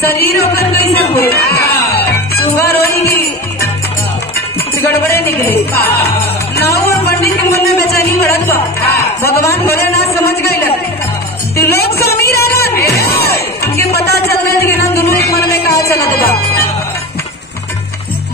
शरीर ओकर कैसन होई सुगर होई कि गड़बड़े निकली और पंडित के मन में बेचैनी बढ़त बा भगवान भोलेनाथ समझ गए त्रिलोक से अमीर आ पता चल रहा है कि ना दोनों के मन में कहा चलत बा।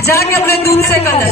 जाके अपने दूध से कल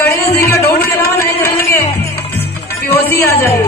गणेश जी के के नाम नहीं चलेंगे बेहोशी आ जाए।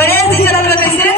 गणेश जी चलल बा कैसे?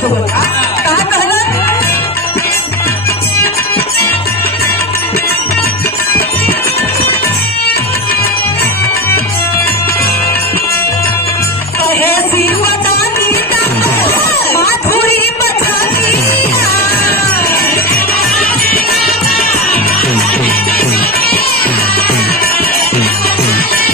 दूध के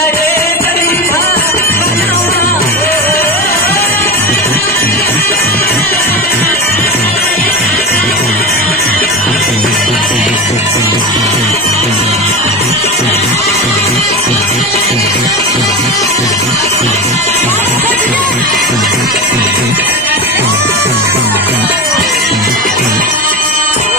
नहीं थे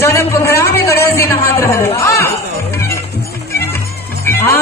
जौन पोखरा में गणेश जी नहात रहल हाँ।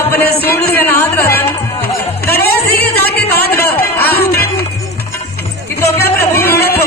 अपने सूर्य से नहात रहल गणेश जी के जाके कहत बा कि तो क्या प्रभु ढूंढत हो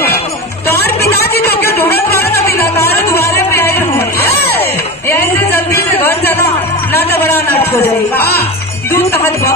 पिताजी तो क्या ढूंढत हो मिला तार दुआरे पे आए रहूँ। यहीं से जल्दी से घर चला ना तो बड़ा नट हो जाई दूध कहत बा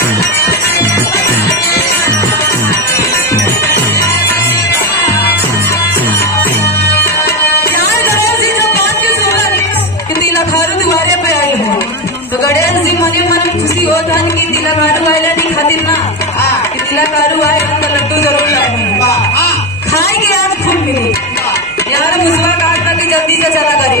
जल्दी से चला करे।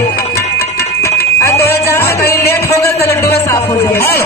आ तो जा कहीं लेट हो गए तो लड्डू में साफ़ हो जाए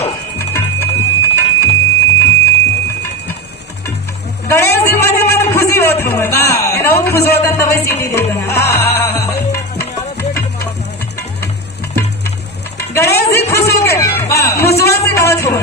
गणेश जी मने मन खुशी होत हुए ना वो खुश होता तभी सीटी देते हैं गणेश जी खुश हो गए मुसवा से कहत हो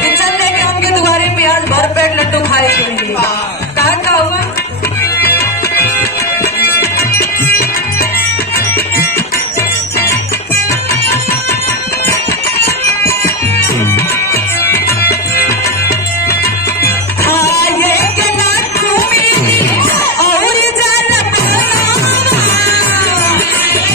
कि चल लेके हमके दुआरे पे आज भर पेट लड्डू खाए के लिए। कहा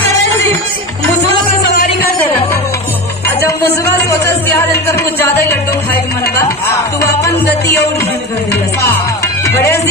गणेश जी सवारी कर सोचा कि कुछ ज़्यादा लड्डू के मन बा तो अपन गति और कर दे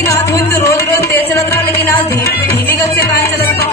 का हाथ में तो रोज रोज तेज चलत रहा लेकिन आज धीमी गति से काहे चलत बा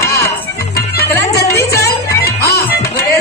चला जल्दी चल।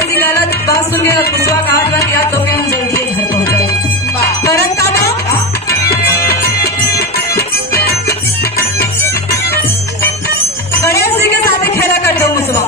जी का बात सुन के जी के साथ खेला कर दो मुसवा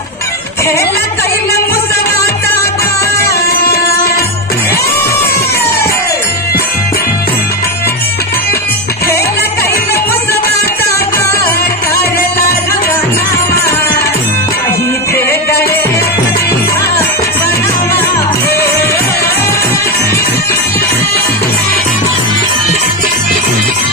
खेलना करीब ना मुसवा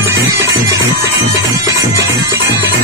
Thank you.